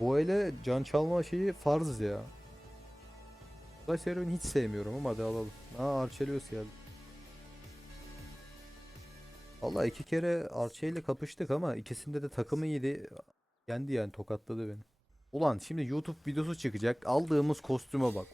Bu ele can çalma şeyi farz ya. Uzay serüveni hiç sevmiyorum ama hadi alalım. Aa Archelios geldi. Valla iki kere Archie ile kapıştık ama ikisinde de takımı iyiydi. Yendi yani tokatladı beni. Ulan şimdi YouTube videosu çıkacak. Aldığımız kostüme bak.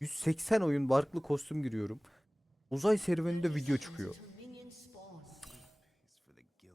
180 oyun farklı kostüm giriyorum. Uzay serüveninde video çıkıyor.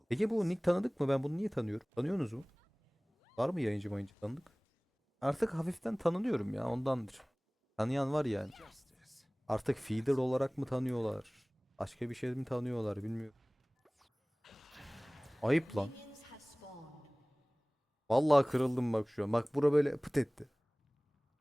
Peki bu nick tanıdık mı? Ben bunu niye tanıyorum? Tanıyorsunuz mu? Var mı yayıncı mayıncı tanıdık? Artık hafiften tanınıyorum ya ondandır. Tanıyan var yani. Artık feeder olarak mı tanıyorlar? Başka bir şey mi tanıyorlar bilmiyorum. Ayıp lan. Vallahi kırıldım bak şu an. Bak bura böyle pıt etti.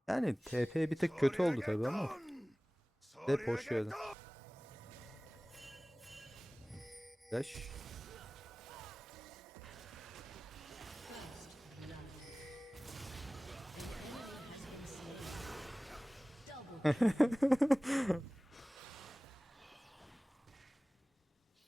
Yani TP bir tık kötü oldu tabi ama. Hep hoş geldin.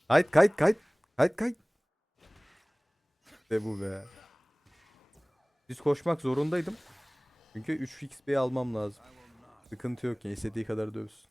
Kayıt kayıt kayıt. Kayıt kayıt. İşte bu be. Düz koşmak zorundaydım. Çünkü 3 XP almam lazım. Sıkıntı yok yani istediği kadar dövsün.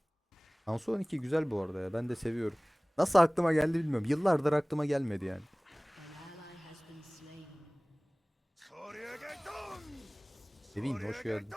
Hanzo 12 güzel bu arada ya ben de seviyorum. Nasıl aklıma geldi bilmiyorum. Yıllardır aklıma gelmedi yani. Evin hoş geldin.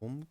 Oğlum,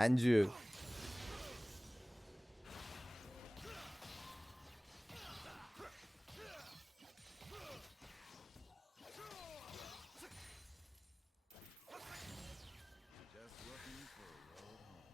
Hancı.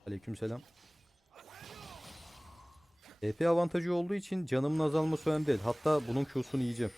Aleykümselam. EP avantajı olduğu için canımın azalması önemli değil. Hatta bunun Q'sunu yiyeceğim.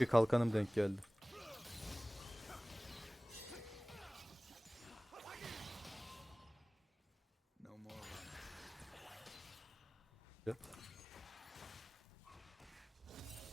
Bir kalkanım denk geldi.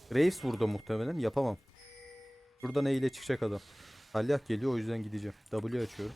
Graves burada muhtemelen yapamam. Şuradan E ile çıkacak adam. Talyah geliyor o yüzden gideceğim. W açıyorum.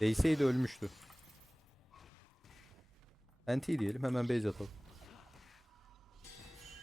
Değseydi ölmüştü. NT diyelim hemen base atalım.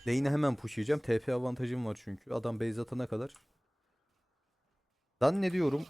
Lane'e hemen pushlayacağım. TP avantajım var çünkü. Adam base atana kadar. Zannediyorum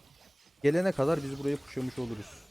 gelene kadar biz burayı pushlamış oluruz.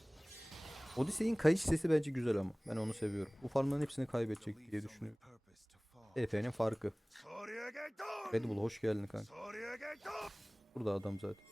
Odyssey'in kayış sesi bence güzel ama. Ben onu seviyorum. Bu farmların hepsini kaybedecek diye düşünüyorum. TP'nin farkı. Red Bull hoş geldin kanka. Burada adam zaten.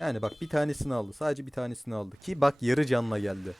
Yani bak bir tanesini aldı. Sadece bir tanesini aldı. Ki bak yarı canla geldi.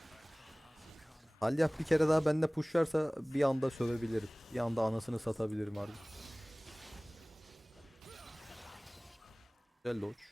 Alyah bir kere daha bende pushlarsa bir anda sövebilirim. Bir anda anasını satabilirim harbi. Güzel dodge.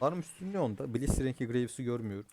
Var mı üstünlüğü onda? Blitzcrank'i Graves'i görmüyorum.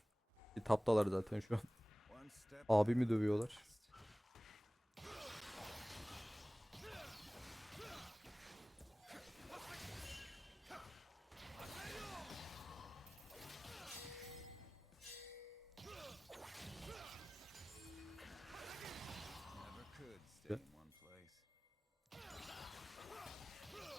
Taptalar zaten şu an. Abimi dövüyorlar.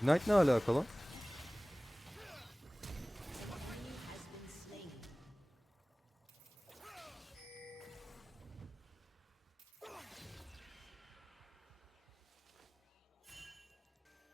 Knight ne alaka lan?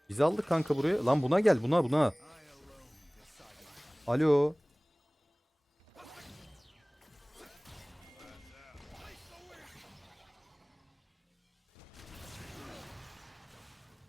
Biz aldık kanka buraya. Lan buna gel buna buna. Alo.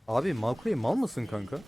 Abi Malkoy mal mısın kanka?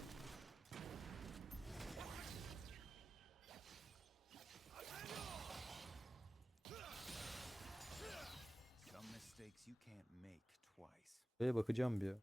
Şuraya bakacağım bir ya.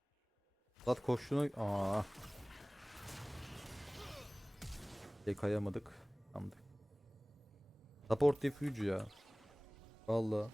Zat koştuğuna... Aa. Şey kayamadık. Yandık. Support defuge ya. Valla.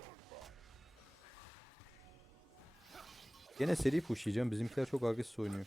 Gene seri pushlayacağım. Bizimkiler çok agresif oynuyor.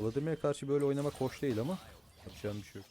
Vladimir'e karşı böyle oynamak hoş değil ama yapacağım bir şey yok.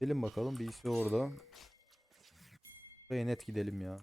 Gelin bakalım birisi orada. Buraya net gidelim ya.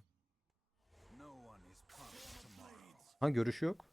Ha görüş yok.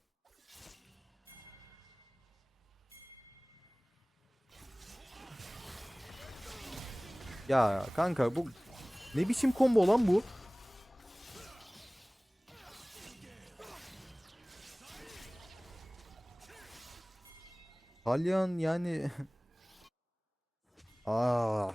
Ya kanka bu ne biçim combo lan bu? Talyan yani Aa.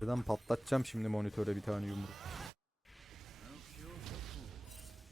Buradan patlatacağım şimdi monitöre bir tane yumruk.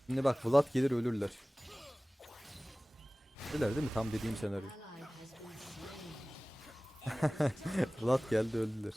Şimdi bak Vlad gelir ölürler. Ölürler değil mi? Tam dediğim senaryo. Vlad geldi öldüler.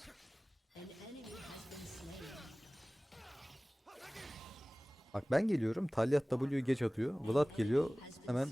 Bak ben geliyorum. Talyat W geç atıyor. Vlad geliyor. Hemen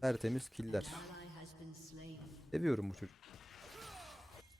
tertemiz killer. Seviyorum bu çocuk.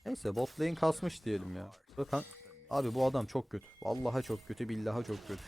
Neyse bot lane kasmış diyelim ya. Bakın abi bu adam çok kötü. Vallahi çok kötü. Billahi çok kötü.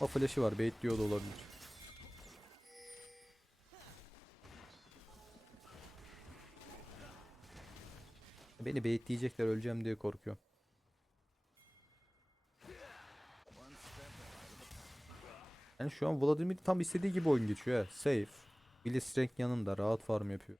O flash'ı var. Baitliyor da olabilir. Beni baitleyecekler öleceğim diye korkuyorum. Yani şu an Vladimir tam istediği gibi oyun geçiyor ha. Safe. Blitzcrank yanında rahat farm yapıyor.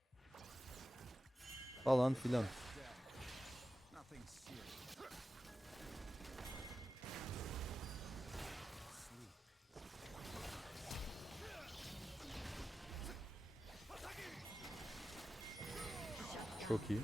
Falan filan. Çok iyi.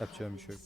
Yapacağım bir şey yok.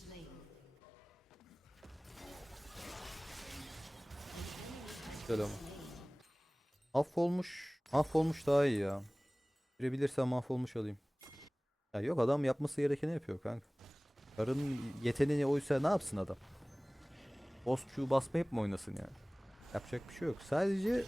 Güzel ama. Mahvolmuş. Mahvolmuş daha iyi ya. Görebilirsem mahvolmuş alayım. Ya yok adam yapması gerekeni yapıyor kanka. Karının yeteneği oysa ne yapsın adam? Boss Q basmayıp mı oynasın yani? Yapacak bir şey yok. Sadece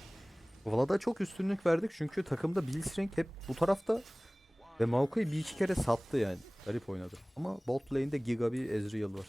Vlad'a çok üstünlük verdik çünkü takımda Blitzcrank hep bu tarafta ve Maokai bir iki kere sattı yani. Garip oynadı. Ama bot lane'de Giga bir Ezreal var.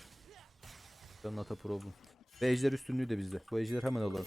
Not a problem. Ve ejder üstünlüğü de bizde. Bu ejder hemen alalım.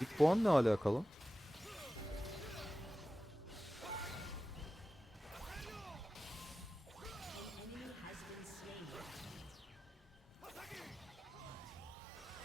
İlk puan ne alakalı?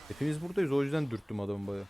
Hepimiz buradayız o yüzden dürttüm adamı baya.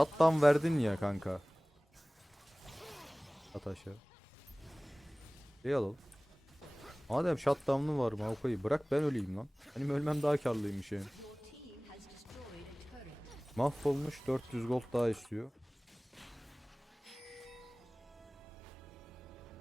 Shutdown verdin ya kanka. At aşağı. Şey alalım. Madem shutdown'un var Maokai bırak ben öleyim lan. Benim ölmem daha karlıymış yani. Mahvolmuş 400 gold daha istiyor.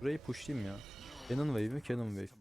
Burayı pushlayayım ya. Cannon Wave mi? Cannon Wave.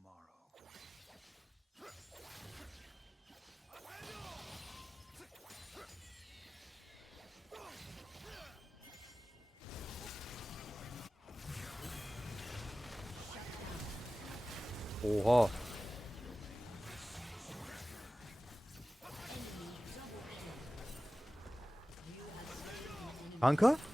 Kanka?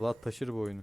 Vlad taşır bu oyunu.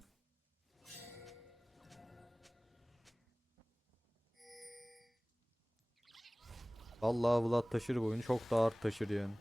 Vallahi Vlad taşır bu oyunu. Çok da ağır taşır yani.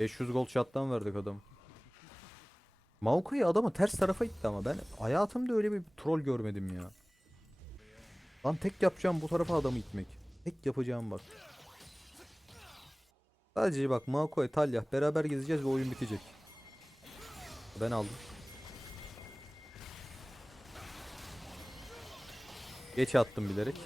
500 gol shot'tan verdik adam. Maokai adamı ters tarafa itti ama ben hayatımda öyle bir troll görmedim ya. Lan tek yapacağım bu tarafa adamı itmek. Tek yapacağım bak. Sadece bak Maokai, Talyah beraber gezeceğiz ve oyun bitecek. Ben aldım. Geç attım bilerek.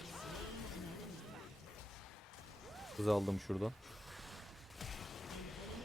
Hız aldım şuradan.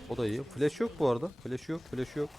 O da iyi. Flash yok bu arada. Flash yok, flash yok.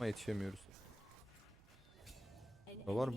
Ama yetişemiyoruz. Da var mı?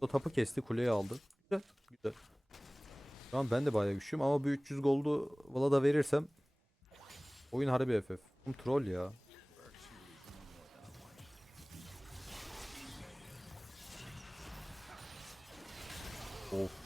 O tapı kesti, kuleyi aldı. Güzel, güzel. Şu an ben de bayağı güçlüyüm ama bu 300 gold'u Vlad'a verirsem oyun harbi FF. Bu troll ya. Of.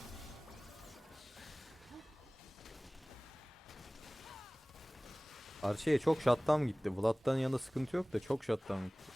Arşe'ye çok shutdown gitti. Vlad'dan yana sıkıntı yok da çok shutdown gitti.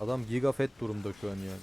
Adam giga fat durumda şu an yani.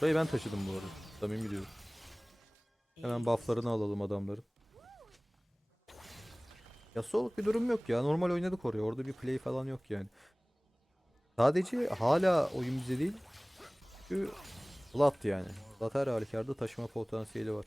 Burayı ben taşıdım bu arada. Samimi gidiyorum. Hemen bufflarını alalım adamların. Yasuo'luk bir durum yok ya. Normal oynadık oraya. Orada bir play falan yok yani. Sadece hala oyun bize değil. Şu Vlad yani. Vlad her halükarda taşıma potansiyeli var.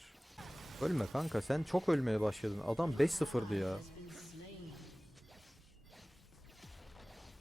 Ölme kanka sen çok ölmeye başladın. Adam 5-0'dı ya.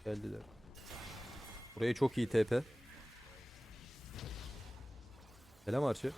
Geldiler. Buraya çok iyi TP. Selam Archie.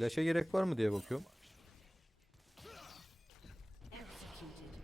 Flash'e gerek var mı diye bakıyorum.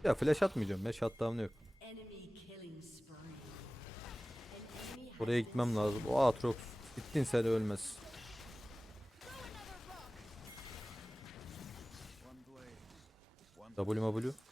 Ya flash atmayacağım. Ben shutdown yok. Oraya gitmem lazım. O Aatrox. Bittin sen ölmez. W W.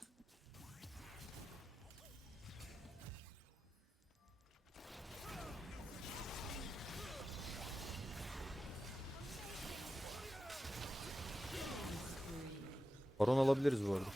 Baron alabiliriz bu arada.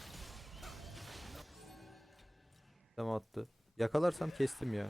Tamam attı. Yakalarsam kestim ya.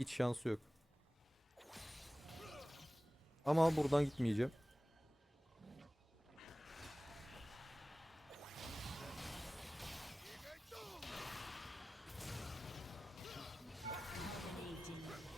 Hiç şansı yok. Ama buradan gitmeyeceğim.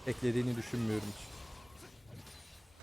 Eklediğini düşünmüyorum hiç.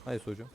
Hayır hocam.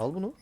Al bunu.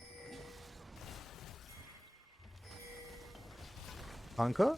Kanka.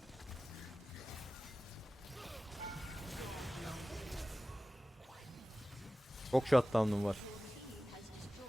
Çok shutdown'um var.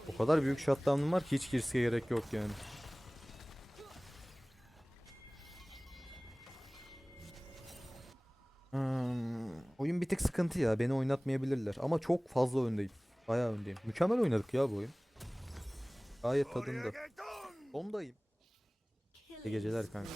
O kadar büyük shutdown'um var ki hiç girse gerek yok yani. Hmm, oyun bir tık sıkıntı ya. Beni oynatmayabilirler. Ama çok fazla öndeyim. Bayağı öndeyim. Mükemmel oynadık ya bu oyun. Gayet tadında. Ondayım. İyi geceler kanka.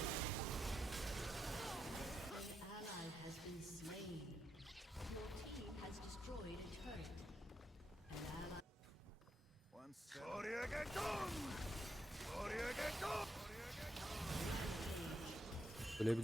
ally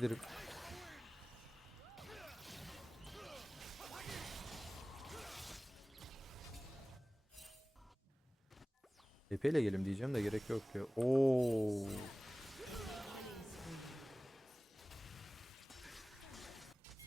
TP ile gelim diyeceğim de gerek yok ya. Oo.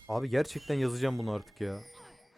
Abi gerçekten yazacağım bunu artık ya.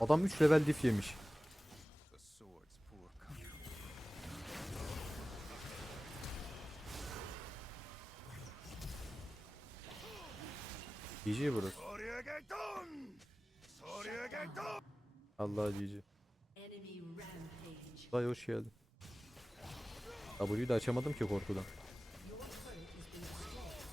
Adam 3 level diff yemiş. GG burası. Allah GG. enemy rampage. Day hoş geldin. W'yu da açamadım ki korkudan.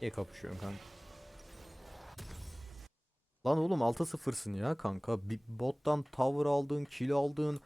Niye kapışıyorsun kanka? Lan oğlum 6-0'sın ya kanka. Bir bottan tower aldın, kill aldın.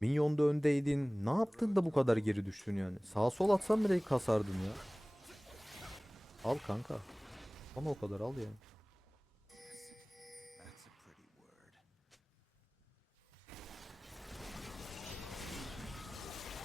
Minyonda öndeydin. Ne yaptın da bu kadar geri düştün yani? Sağa sol atsan bile kasardın ya. Al kanka. Ama o kadar al yani.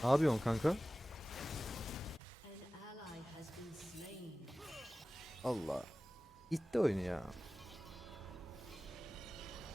Ne yapıyorsun kanka? Allah. İtti oyunu ya.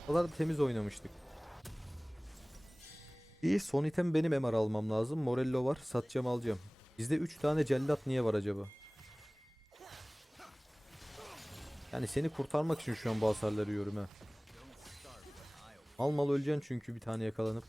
Kadar da temiz oynamıştık. İyi son item benim MR almam lazım. Morello var. Satacağım alacağım. Bizde 3 tane cellat niye var acaba? Yani seni kurtarmak için şu an bu hasarları yiyorum ha. Mal mal öleceksin çünkü bir tane yakalanıp.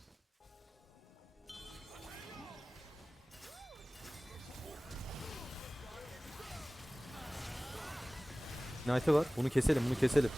Knight'ı var. Bunu keselim, bunu keselim.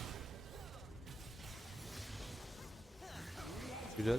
Güzel.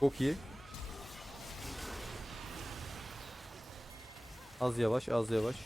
Çok iyi. Az yavaş, az yavaş.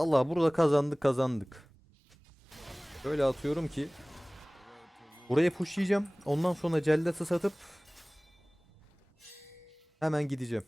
Vallahi burada kazandık kazandık. Böyle atıyorum ki buraya pushlayacağım. Ondan sonra cellatı satıp hemen gideceğim.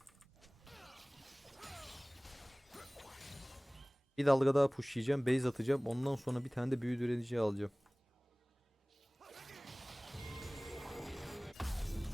Bir dalga daha pushlayacağım. Base atacağım. Ondan sonra bir tane de büyü direnici alacağım.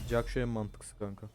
Jack şu en mantıklısı kanka.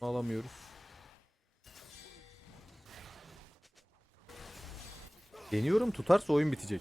Alamıyoruz. Deniyorum tutarsa oyun bitecek.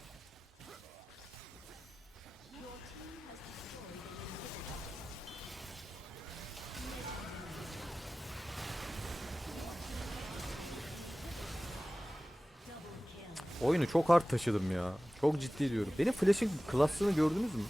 Oyunu çok hard taşıdım ya. Çok ciddi diyorum. Benim flash'in klassını gördünüz mü?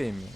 Game ya.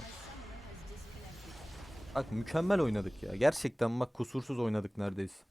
Bak mükemmel oynadık ya. Gerçekten bak kusursuz oynadık neredeyse.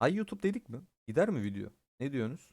Ay YouTube dedik mi? Gider mi video? Ne diyorsunuz?